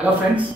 Hello friends,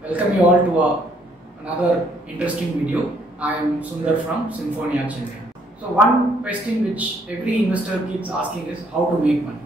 welcome you all to a, another interesting video. I am Sundar from Symphonia Chennai. So one question which every investor keeps asking is how to make money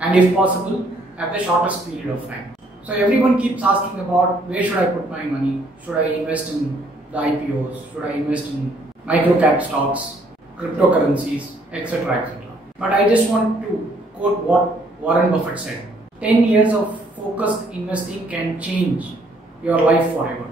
and if possible at the shortest period of time. So everyone keeps asking about where should I put my money? Should I invest in the IPOs? Should I invest in micro cap stocks, cryptocurrencies, etc. etc. But I just want to quote what Warren Buffett said 10 years of focused investing can change your life forever.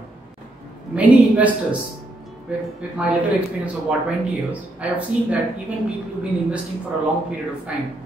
Many investors, with, with my little experience of about 20 years, I have seen that even people who've been investing for a long period of time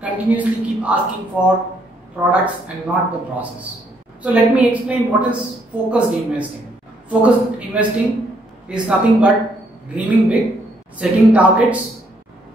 continuously keep asking for products and not the process. So let me explain what is focused investing. Focused investing is nothing but dreaming big, setting targets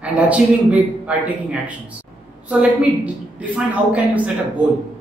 and achieving big by taking actions. So let me define how can you set a goal.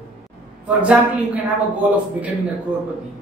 For example, you can have a goal of becoming a crorepati.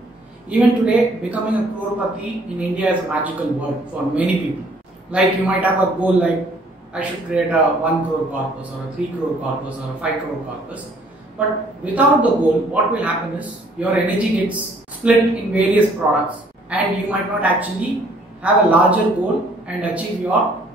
Even today, becoming a crorepati in India is a magical word for many people. Like you might have a goal like I should create a 1 crore corpus or a 3 crore corpus or a 5 crore corpus. But without the goal, what will happen is your energy gets split in various products and you might not actually have a larger goal and achieve your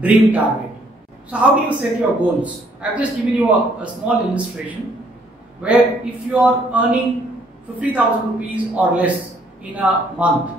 dream target. So how do you set your goals? I've just given you a, a small illustration where if you are earning 50,000 rupees or less in a month,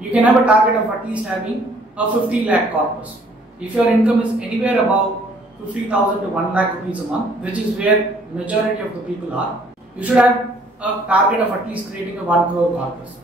you can have a target of at least having a 50 lakh corpus. If your income is anywhere above 50,000 to 1 lakh rupees a month, which is where the majority of the people are, you should have a target of at least creating a 1 crore corpus.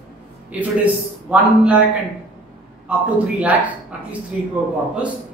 If it is 1 lakh and up to 3 lakhs, at least 3 crore corpus,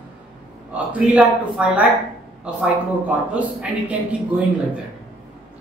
uh, 3 lakh to 5 lakh, a 5 crore corpus, and it can keep going like that.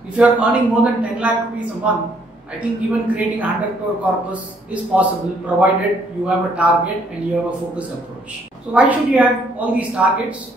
If you are earning more than 10 lakh rupees a month, I think even creating a 100 crore corpus is possible provided you have a target and you have a focus approach. So why should you have all these targets?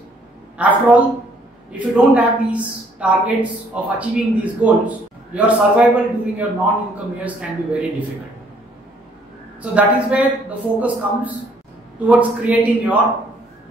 After all, if you don't have these targets of achieving these goals, your survival during your non-income years can be very difficult. So that is where the focus comes towards creating your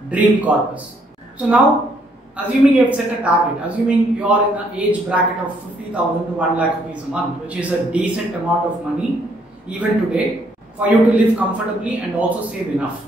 dream corpus. So now, assuming you have set a target, assuming you are in the age bracket of 50,000 to 1 lakh rupees a month, which is a decent amount of money even today for you to live comfortably and also save enough.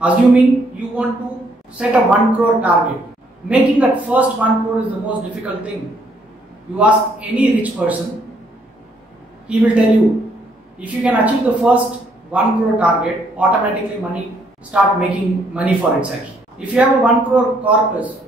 Assuming you want to set a 1 crore target, making that first 1 crore is the most difficult thing. You ask any rich person, he will tell you if you can achieve the first 1 crore target, automatically money start making money for itself. If you have a 1 crore corpus,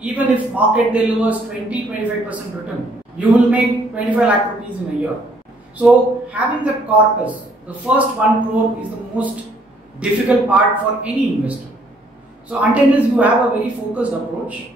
even if market delivers 20-25% return, you will make 25 lakh rupees in a year. So having that corpus, the first 1 crore is the most difficult part for any investor. So until you have a very focused approach,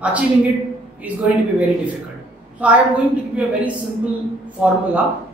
achieving it is going to be very difficult. So I am going to give you a very simple formula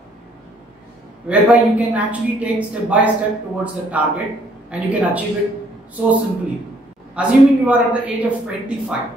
whereby you can actually take step by step towards the target and you can achieve it so simply. Assuming you are at the age of 25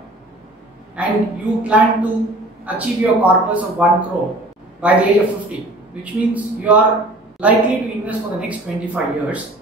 and you plan to achieve your corpus of 1 crore by the age of 50, which means you are likely to invest for the next 25 years.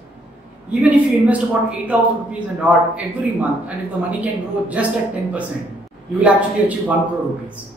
Even if you invest about 8000 rupees and odd every month and if the money can grow just at 10%, you will actually achieve 1 crore rupees.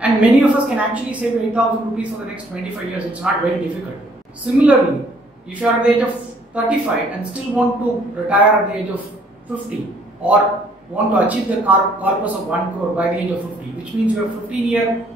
And many of us can actually save 8000 rupees for the next 25 years. It's not very difficult. Similarly, if you are at the age of 35 and still want to retire at the age of 50 or want to achieve the corpus of 1 crore by the age of 50, which means you have 15 year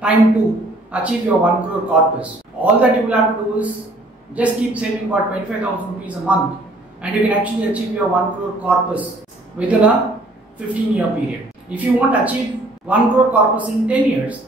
time to achieve your 1 crore corpus. All that you will have to do is just keep saving about 25,000 rupees a month and you can actually achieve your 1 crore corpus within a 15 year period. If you want to achieve 1 crore corpus in 10 years,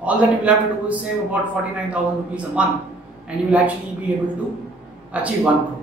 all that you will have to do is save about 49,000 rupees a month and you will actually be able to achieve 1 crore.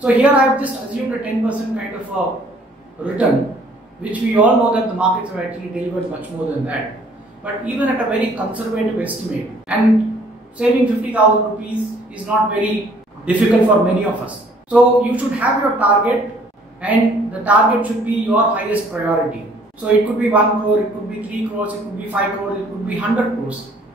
So here I have just assumed a 10% kind of a return, which we all know that the markets have actually delivered much more than that. But even at a very conservative estimate, and saving 50,000 rupees is not very difficult for many of us. So you should have your target and the target should be your highest priority. So it could be 1 crore, it could be 3 crores, it could be 5 crores, it could be 100 crores,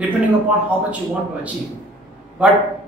depending upon how much you want to achieve. But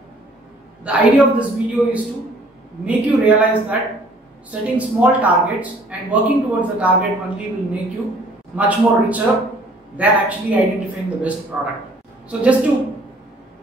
the idea of this video is to make you realize that setting small targets and working towards the target only will make you much more richer than actually identifying the best product. So just to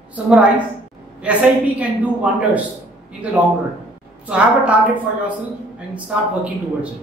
summarize, SIP can do wonders in the long run. So have a target for yourself and start working towards it.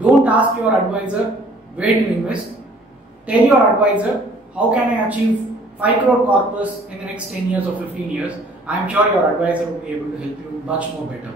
Don't ask your advisor where to invest. Tell your advisor how can I achieve 5 crore corpus in the next 10 years or 15 years. I am sure your advisor will be able to help you much more better.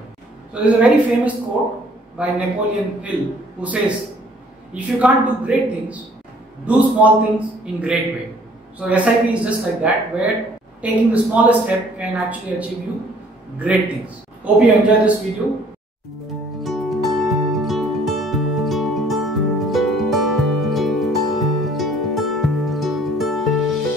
So there is a very famous quote by Napoleon Hill who says, if you can't do great things, do small things in great way. So SIP is just like that where taking the smallest step can actually achieve you great things. Hope you enjoyed this video.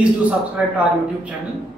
Please do subscribe to our YouTube channel,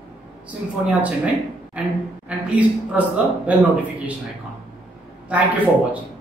Symphonia Chennai, and, and please press the bell notification icon. Thank you for watching.